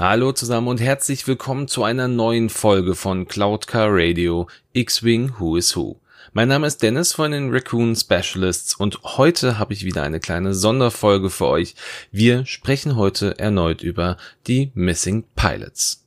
Hallo zusammen und herzlich willkommen zu einer neuen Folge von Cloud Car Radio X-Wing Who is Who. Mein Name ist Dennis von den Raccoon Specialists und heute habe ich wieder eine kleine Sonderfolge für euch. Wir sprechen heute erneut über die Missing Pilots.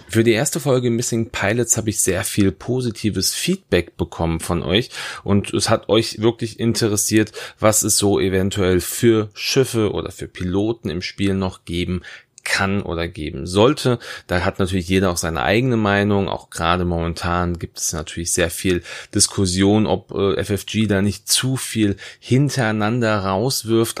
Für die erste Folge Missing Pilots habe ich sehr viel positives Feedback bekommen von euch. Und es hat euch wirklich interessiert, was es so eventuell für Schiffe oder für Piloten im Spiel noch geben kann oder geben sollte. Da hat natürlich jeder auch seine eigene Meinung. Auch gerade momentan gibt es natürlich sehr viel Diskussion, ob äh, FFG da nicht zu viel hintereinander rauswirft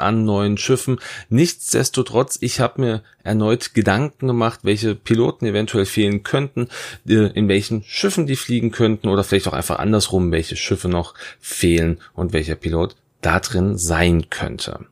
an neuen Schiffen. Nichtsdestotrotz, ich habe mir erneut Gedanken gemacht, welche Piloten eventuell fehlen könnten, äh, in welchen Schiffen die fliegen könnten oder vielleicht auch einfach andersrum, welche Schiffe noch fehlen und welcher Pilot da drin sein könnte.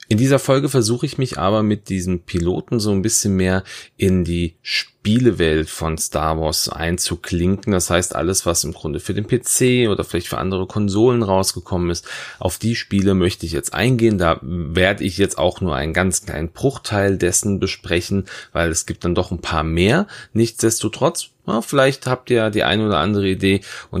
In dieser Folge versuche ich mich aber mit diesem Piloten so ein bisschen mehr in die Spielewelt von Star Wars einzuklinken. Das heißt, alles, was im Grunde für den PC oder vielleicht für andere Konsolen rausgekommen ist, auf die Spiele möchte ich jetzt eingehen. Da werde ich jetzt auch nur einen ganz kleinen Bruchteil dessen besprechen, weil es gibt dann doch ein paar mehr. Nichtsdestotrotz ja, vielleicht habt ihr die eine oder andere Idee und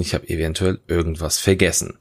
ich habe eventuell irgendwas vergessen.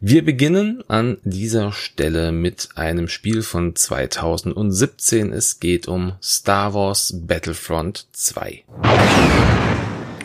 Wir beginnen an dieser Stelle mit einem Spiel von 2017. Es geht um Star Wars Battlefront 2 frei.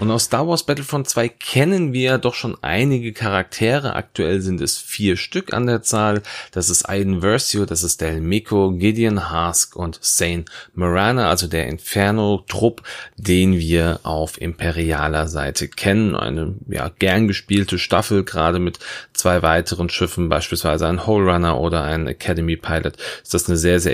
Und aus Star Wars Battlefront 2 kennen wir doch schon einige Charaktere. Aktuell sind es vier Stück an der Zahl. Das ist Aiden Versio, das ist Del Miko, Gideon Hask und Sane Morana, also der Inferno-Trupp, den wir auf imperialer Seite kennen. Eine ja, gern gespielte Staffel, gerade mit zwei weiteren Schiffen, beispielsweise ein Hole Runner oder ein Academy Pilot. Ist das eine sehr, sehr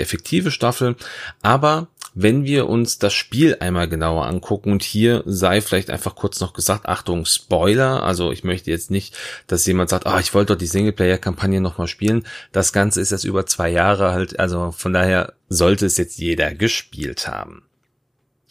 effektive Staffel. Aber wenn wir uns das Spiel einmal genauer angucken und hier sei vielleicht einfach kurz noch gesagt, Achtung, Spoiler, also ich möchte jetzt nicht, dass jemand sagt, ah, ich wollte doch die Singleplayer-Kampagne nochmal spielen. Das Ganze ist jetzt über zwei Jahre halt, also von daher sollte es jetzt jeder gespielt haben.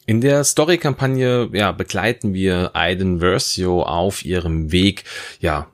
In der Story-Kampagne, ja, begleiten wir Aiden Versio auf ihrem Weg, ja,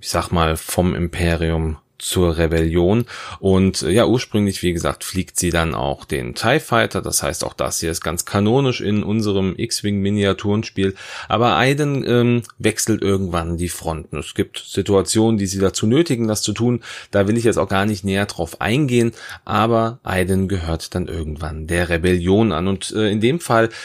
ich sag mal, vom Imperium zur Rebellion. Und äh, ja, ursprünglich, wie gesagt, fliegt sie dann auch den TIE Fighter. Das heißt, auch das hier ist ganz kanonisch in unserem X-Wing-Miniaturenspiel. Aber Aiden ähm, wechselt irgendwann die Fronten. Es gibt Situationen, die sie dazu nötigen, das zu tun. Da will ich jetzt auch gar nicht näher drauf eingehen. Aber Aiden gehört dann irgendwann der Rebellion an. Und äh, in dem Fall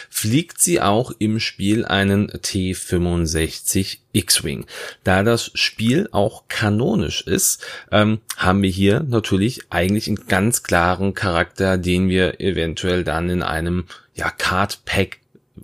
fliegt sie auch im Spiel einen T-65 X-Wing. Da das Spiel auch kanonisch ist, ähm, haben wir hier natürlich eigentlich einen ganz klaren Charakter, den wir eventuell dann in einem ja, Card Pack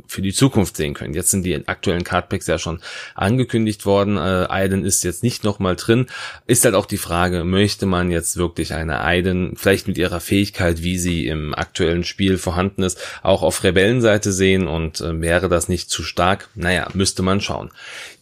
für die Zukunft sehen können. Jetzt sind die aktuellen Cardpacks ja schon angekündigt worden. Äh, Aiden ist jetzt nicht nochmal drin. Ist halt auch die Frage, möchte man jetzt wirklich eine Aiden, vielleicht mit ihrer Fähigkeit, wie sie im aktuellen Spiel vorhanden ist, auch auf Rebellenseite sehen und äh, wäre das nicht zu stark? Naja, müsste man schauen.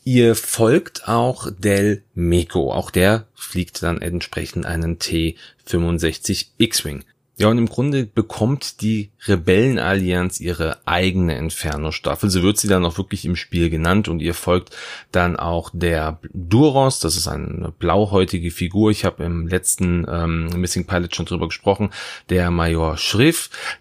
Ihr folgt auch Del Meco. Auch der fliegt dann entsprechend einen T65 X-Wing. Ja, und im Grunde bekommt die Rebellenallianz ihre eigene Inferno-Staffel. So wird sie dann auch wirklich im Spiel genannt und ihr folgt dann auch der Duros. Das ist eine blauhäutige Figur. Ich habe im letzten ähm, Missing Pilot schon drüber gesprochen. Der Major Schriff,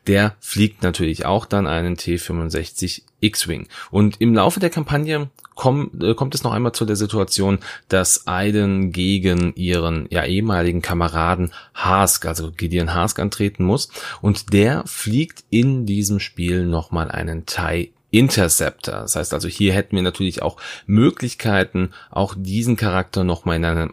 der fliegt natürlich auch dann einen T65 X-Wing. Und im Laufe der Kampagne komm, äh, kommt es noch einmal zu der Situation, dass Aiden gegen ihren ja ehemaligen Kameraden Hask, also Gideon Hask antreten muss. Und der fliegt in diesem Spiel nochmal einen TIE Interceptor. Das heißt also, hier hätten wir natürlich auch Möglichkeiten, auch diesen Charakter nochmal in einem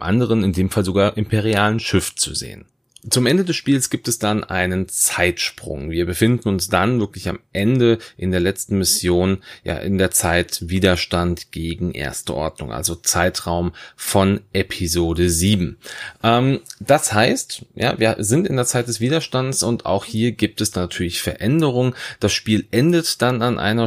anderen, in dem Fall sogar imperialen Schiff zu sehen. Zum Ende des Spiels gibt es dann einen Zeitsprung. Wir befinden uns dann wirklich am Ende in der letzten Mission, ja, in der Zeit Widerstand gegen Erste Ordnung, also Zeitraum von Episode 7. Ähm, das heißt, ja, wir sind in der Zeit des Widerstands und auch hier gibt es natürlich Veränderungen. Das Spiel endet dann an einer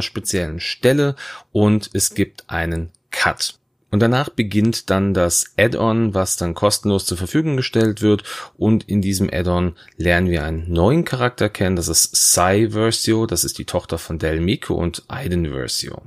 speziellen Stelle und es gibt einen Cut. Und danach beginnt dann das Add-on, was dann kostenlos zur Verfügung gestellt wird. Und in diesem Add-on lernen wir einen neuen Charakter kennen. Das ist Sai Versio. Das ist die Tochter von Del Mico und Aiden Versio.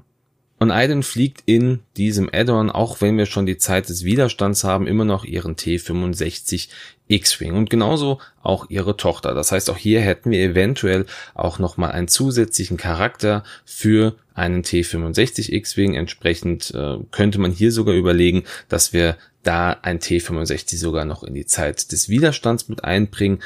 Und Aiden fliegt in diesem Add-on, auch wenn wir schon die Zeit des Widerstands haben, immer noch ihren T65 X-Wing und genauso auch ihre Tochter. Das heißt, auch hier hätten wir eventuell auch nochmal einen zusätzlichen Charakter für einen T65 X-Wing. Entsprechend äh, könnte man hier sogar überlegen, dass wir da ein T65 sogar noch in die Zeit des Widerstands mit einbringen.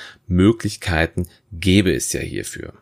Möglichkeiten gäbe es ja hierfür.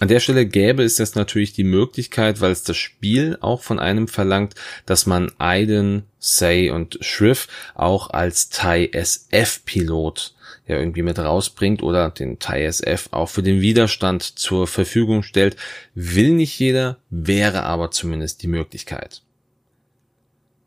An der Stelle gäbe es jetzt natürlich die Möglichkeit, weil es das Spiel auch von einem verlangt, dass man Aiden, Say und Shrift auch als TIE SF Pilot ja irgendwie mit rausbringt oder den TIE SF auch für den Widerstand zur Verfügung stellt. Will nicht jeder, wäre aber zumindest die Möglichkeit.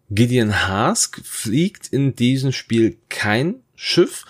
Gideon Hask fliegt in diesem Spiel kein Schiff,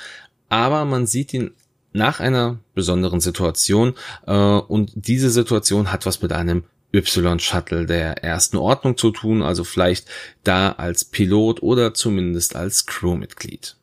aber man sieht ihn nach einer besonderen Situation äh, und diese Situation hat was mit einem Y-Shuttle der ersten Ordnung zu tun, also vielleicht da als Pilot oder zumindest als Crewmitglied.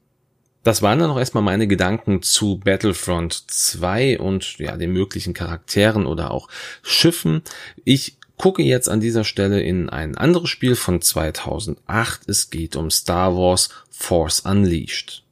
Das waren dann noch erstmal meine Gedanken zu Battlefront 2 und ja, den möglichen Charakteren oder auch Schiffen. Ich gucke jetzt an dieser Stelle in ein anderes Spiel von 2008. Es geht um Star Wars Force Unleashed.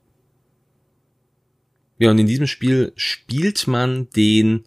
Ja, und in diesem Spiel spielt man den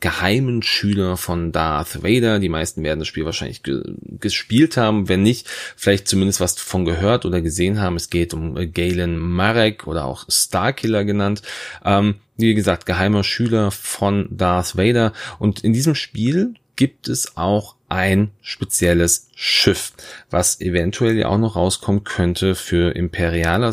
geheimen Schüler von Darth Vader. Die meisten werden das Spiel wahrscheinlich ge gespielt haben, wenn nicht, vielleicht zumindest was davon gehört oder gesehen haben. Es geht um Galen Marek oder auch Starkiller genannt. Ähm, wie gesagt, geheimer Schüler von Darth Vader. Und in diesem Spiel gibt es auch ein spezielles Schiff, was eventuell ja auch noch rauskommen könnte für imperialer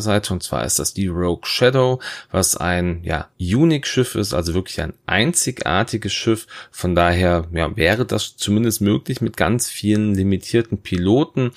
Seite. Und zwar ist das die Rogue Shadow, was ein ja Unique-Schiff ist, also wirklich ein einzigartiges Schiff. Von daher ja, wäre das zumindest möglich mit ganz vielen limitierten Piloten.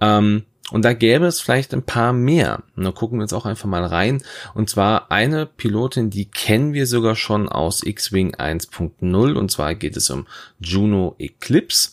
Ähm, und da gäbe es vielleicht ein paar mehr. Und da gucken wir jetzt auch einfach mal rein. Und zwar eine Pilotin, die kennen wir sogar schon aus X-Wing 1.0. Und zwar geht es um Juno Eclipse.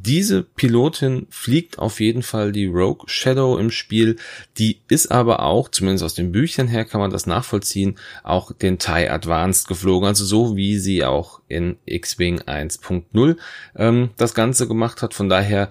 Diese Pilotin fliegt auf jeden Fall die Rogue Shadow im Spiel. Die ist aber auch, zumindest aus den Büchern her kann man das nachvollziehen, auch den TIE Advanced geflogen. Also so wie sie auch in X-Wing 1.0 ähm, das Ganze gemacht hat. Von daher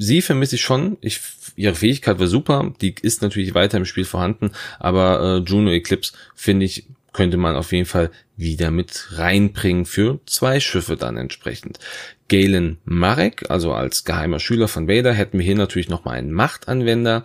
sie vermisse ich schon. Ich, ihre Fähigkeit war super. Die ist natürlich weiter im Spiel vorhanden. Aber äh, Juno Eclipse finde ich könnte man auf jeden Fall wieder mit reinbringen für zwei Schiffe dann entsprechend. Galen Marek, also als geheimer Schüler von Vader, hätten wir hier natürlich nochmal einen Machtanwender.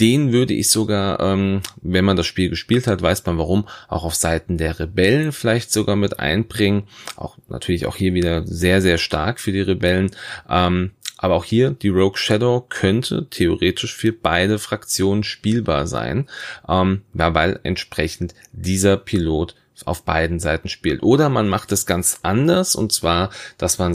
Den würde ich sogar, ähm, wenn man das Spiel gespielt hat, weiß man warum, auch auf Seiten der Rebellen vielleicht sogar mit einbringen. Auch natürlich auch hier wieder sehr, sehr stark für die Rebellen. Ähm, aber auch hier, die Rogue Shadow könnte theoretisch für beide Fraktionen spielbar sein, ähm, ja, weil entsprechend dieser Pilot auf beiden Seiten spielt. Oder man macht es ganz anders und zwar, dass man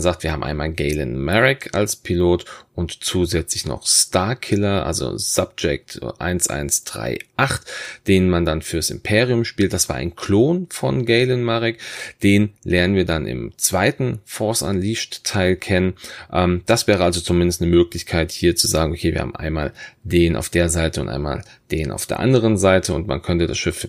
sagt, wir haben einmal Galen Merrick als Pilot und zusätzlich noch Starkiller, also Subject 1138, den man dann fürs Imperium spielt. Das war ein Klon von Galen Marek. Den lernen wir dann im zweiten Force Unleashed Teil kennen. Ähm, das wäre also zumindest eine Möglichkeit hier zu sagen, okay, wir haben einmal den auf der Seite und einmal den auf der anderen Seite und man könnte das Schiff für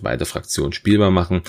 beide Fraktionen spielbar machen.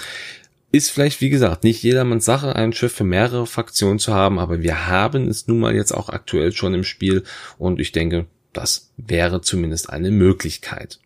Ist vielleicht, wie gesagt, nicht jedermanns Sache, ein Schiff für mehrere Fraktionen zu haben, aber wir haben es nun mal jetzt auch aktuell schon im Spiel und ich denke, das wäre zumindest eine Möglichkeit.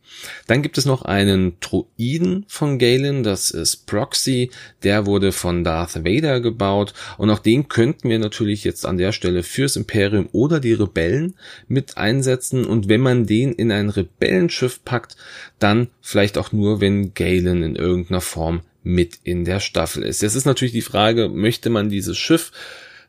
Dann gibt es noch einen Droiden von Galen, das ist Proxy, der wurde von Darth Vader gebaut und auch den könnten wir natürlich jetzt an der Stelle fürs Imperium oder die Rebellen mit einsetzen und wenn man den in ein Rebellenschiff packt, dann vielleicht auch nur, wenn Galen in irgendeiner Form mit in der Staffel ist. Jetzt ist natürlich die Frage, möchte man dieses Schiff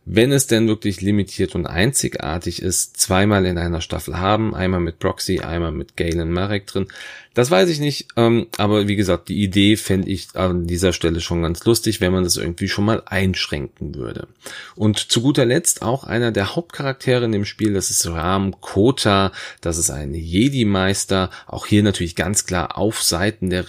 wenn es denn wirklich limitiert und einzigartig ist, zweimal in einer Staffel haben, einmal mit Proxy, einmal mit Galen Marek drin. Das weiß ich nicht, ähm, aber wie gesagt, die Idee fände ich an dieser Stelle schon ganz lustig, wenn man das irgendwie schon mal einschränken würde. Und zu guter Letzt auch einer der Hauptcharaktere in dem Spiel, das ist Ram Kota, das ist ein Jedi-Meister, auch hier natürlich ganz klar auf Seiten der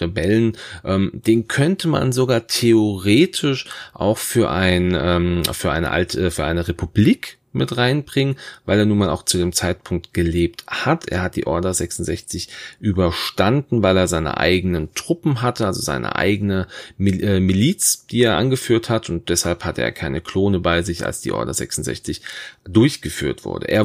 Rebellen. Ähm, den könnte man sogar theoretisch auch für ein ähm, für eine alte für eine Republik mit reinbringen, weil er nun mal auch zu dem Zeitpunkt gelebt hat. Er hat die Order 66 überstanden, weil er seine eigenen Truppen hatte, also seine eigene äh, Miliz, die er angeführt hat und deshalb hatte er keine Klone bei sich, als die Order 66 durchgeführt wurde. Er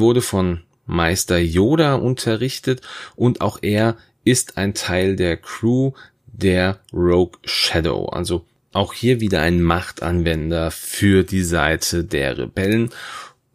wurde von Meister Yoda unterrichtet und auch er ist ein Teil der Crew der Rogue Shadow. Also auch hier wieder ein Machtanwender für die Seite der Rebellen.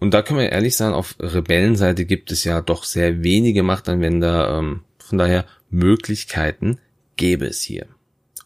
Und da können wir ehrlich sagen, auf Rebellenseite gibt es ja doch sehr wenige Machtanwender. Ähm, von daher Möglichkeiten gäbe es hier.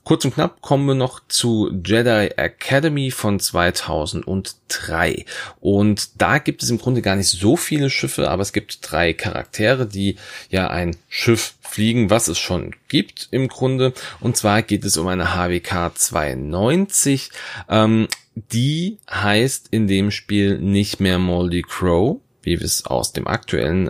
Kurz und knapp kommen wir noch zu Jedi Academy von 2003. Und da gibt es im Grunde gar nicht so viele Schiffe, aber es gibt drei Charaktere, die ja ein Schiff fliegen, was es schon gibt im Grunde. Und zwar geht es um eine HWK 92. Ähm, die heißt in dem Spiel nicht mehr Moldy Crow, wie wir es aus dem aktuellen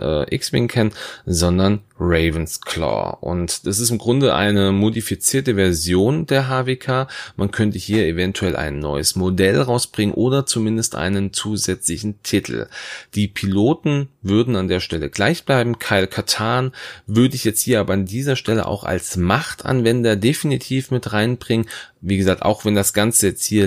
äh, X-Wing kennen, sondern Raven's Claw. Und das ist im Grunde eine modifizierte Version der HWK. Man könnte hier eventuell ein neues Modell rausbringen oder zumindest einen zusätzlichen Titel. Die Piloten würden an der Stelle gleich bleiben. Kyle Katan würde ich jetzt hier aber an dieser Stelle auch als Machtanwender definitiv mit reinbringen. Wie gesagt, auch wenn das Ganze jetzt hier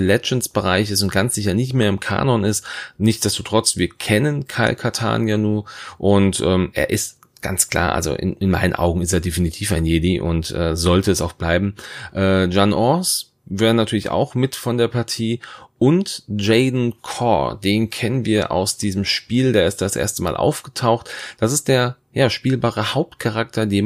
Legends-Bereich ist und ganz sicher nicht mehr im Kanon ist, nichtsdestotrotz, wir kennen Kyle Katan ja nur und ähm, er ist ganz klar, also in, in meinen Augen ist er definitiv ein Jedi und äh, sollte es auch bleiben. Äh, Jan Ors wäre natürlich auch mit von der Partie und Jaden Core, den kennen wir aus diesem Spiel, der ist das erste Mal aufgetaucht. Das ist der ja, spielbare Hauptcharakter, den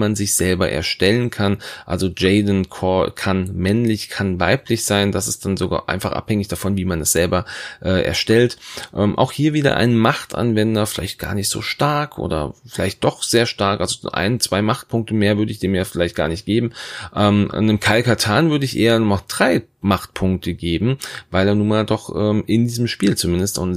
man sich selber erstellen kann. Also Jaden Core kann männlich, kann weiblich sein. Das ist dann sogar einfach abhängig davon, wie man es selber äh, erstellt. Ähm, auch hier wieder ein Machtanwender, vielleicht gar nicht so stark oder vielleicht doch sehr stark. Also ein, zwei Machtpunkte mehr würde ich dem ja vielleicht gar nicht geben. Ähm, einem Kalkatan würde ich eher noch drei Machtpunkte geben, weil er nun mal doch ähm, in diesem Spiel zumindest ein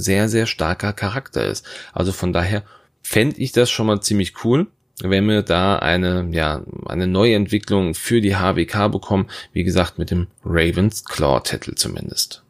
sehr, sehr starker Charakter ist. Also von daher fände ich das schon mal ziemlich cool, wenn wir da eine, ja, eine neue Entwicklung für die HWK bekommen. Wie gesagt, mit dem Ravens Claw Titel zumindest.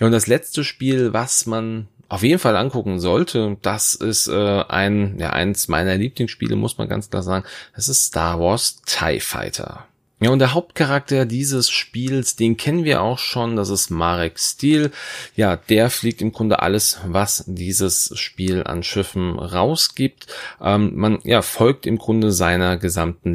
Ja, und das letzte Spiel, was man auf jeden Fall angucken sollte, das ist äh, ein, ja, eins meiner Lieblingsspiele, muss man ganz klar sagen. Das ist Star Wars TIE Fighter. Ja, und der Hauptcharakter dieses Spiels, den kennen wir auch schon, das ist Marek Steel. Ja, der fliegt im Grunde alles, was dieses Spiel an Schiffen rausgibt. Ähm, man ja, folgt im Grunde seiner gesamten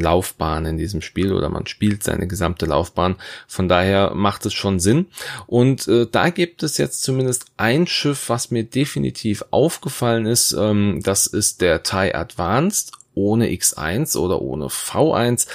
Laufbahn in diesem Spiel oder man spielt seine gesamte Laufbahn. Von daher macht es schon Sinn. Und äh, da gibt es jetzt zumindest ein Schiff, was mir definitiv aufgefallen ist. Ähm, das ist der TIE Advanced ohne X1 oder ohne V1.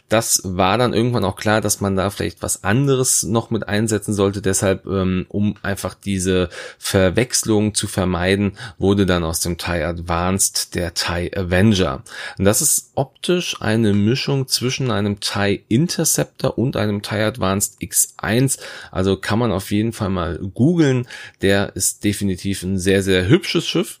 Das war dann irgendwann auch klar, dass man da vielleicht was anderes noch mit einsetzen sollte. Deshalb, ähm, um einfach diese Verwechslung zu vermeiden, wurde dann aus dem TIE Advanced der TIE Avenger. Und das ist optisch eine Mischung zwischen einem TIE Interceptor und einem TIE Advanced X1. Also kann man auf jeden Fall mal googeln. Der ist definitiv ein sehr, sehr hübsches Schiff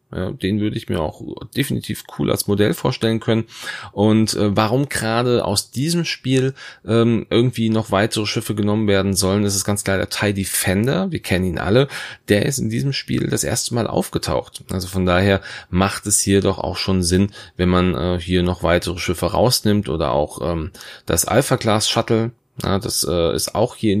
ja, den würde ich mir auch definitiv cool als Modell vorstellen können. Und äh, warum gerade aus diesem Spiel ähm, irgendwie noch weitere Schiffe genommen werden sollen, ist es ganz klar der TIE Defender. Wir kennen ihn alle. Der ist in diesem Spiel das erste Mal aufgetaucht. Also von daher macht es hier doch auch schon Sinn, wenn man äh, hier noch weitere Schiffe rausnimmt oder auch ähm, das Alpha Class Shuttle ja, das äh, ist auch hier in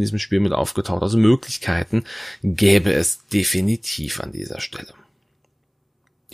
diesem Spiel mit aufgetaucht. Also Möglichkeiten gäbe es definitiv an dieser Stelle.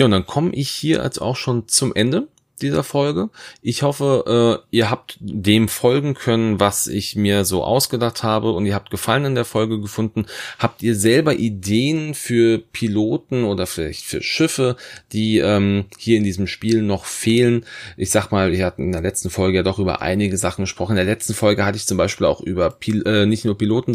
Ja, und dann komme ich hier jetzt auch schon zum Ende dieser Folge. Ich hoffe, äh, ihr habt dem folgen können, was ich mir so ausgedacht habe und ihr habt Gefallen in der Folge gefunden. Habt ihr selber Ideen für Piloten oder vielleicht für Schiffe, die ähm, hier in diesem Spiel noch fehlen? Ich sag mal, wir hatten in der letzten Folge ja doch über einige Sachen gesprochen. In der letzten Folge hatte ich zum Beispiel auch über Pil äh, nicht nur Piloten,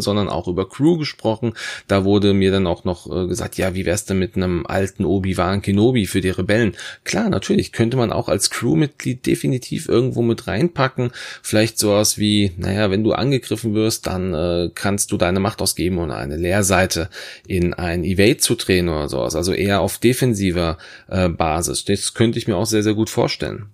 sondern auch über Crew gesprochen. Da wurde mir dann auch noch äh, gesagt, ja, wie wär's denn mit einem alten Obi-Wan Kenobi für die Rebellen? Klar, natürlich könnte man auch als Crewmitglied definitiv irgendwo mit reinpacken. Vielleicht sowas wie, naja, wenn du angegriffen wirst, dann äh, kannst du deine Macht ausgeben, um eine Leerseite in ein Evade zu drehen oder sowas. Also eher auf defensiver äh, Basis. Das könnte ich mir auch sehr, sehr gut vorstellen.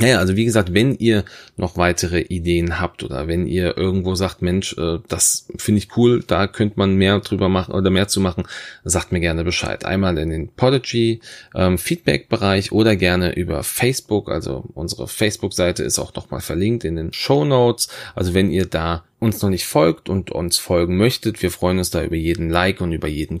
Naja, also wie gesagt, wenn ihr noch weitere Ideen habt oder wenn ihr irgendwo sagt, Mensch, äh, das finde ich cool, da könnte man mehr drüber machen oder mehr zu machen, sagt mir gerne Bescheid. Einmal in den Podigy ähm, Feedback-Bereich oder gerne über Facebook. Also unsere Facebook-Seite ist auch nochmal verlinkt in den Show Notes. Also wenn ihr da uns noch nicht folgt und uns folgen möchtet, wir freuen uns da über jeden Like und über jeden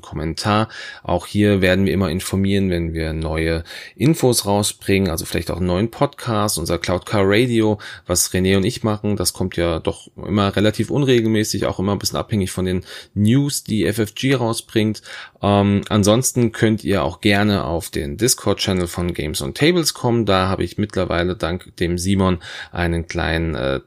Kommentar. Auch hier werden wir immer informieren, wenn wir neue Infos rausbringen, also vielleicht auch einen neuen Podcast, unser Cloud Car Radio, was René und ich machen. Das kommt ja doch immer relativ unregelmäßig, auch immer ein bisschen abhängig von den News, die FFG rausbringt. Ähm, ansonsten könnt ihr auch gerne auf den Discord-Channel von Games on Tables kommen. Da habe ich mittlerweile dank dem Simon einen kleinen äh,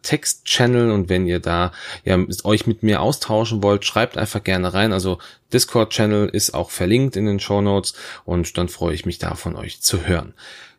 Text-Channel und wenn ihr da ja, euch mit mir austauschen wollt, schreibt einfach gerne rein. Also Discord-Channel ist auch verlinkt in den Show Notes und dann freue ich mich da von euch zu hören.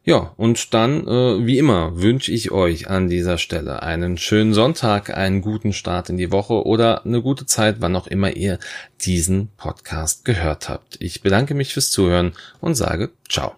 Ja, und dann, äh, wie immer, wünsche ich euch an dieser Stelle einen schönen Sonntag, einen guten Start in die Woche oder eine gute Zeit, wann auch immer ihr diesen Podcast gehört habt. Ich bedanke mich fürs Zuhören und sage ciao.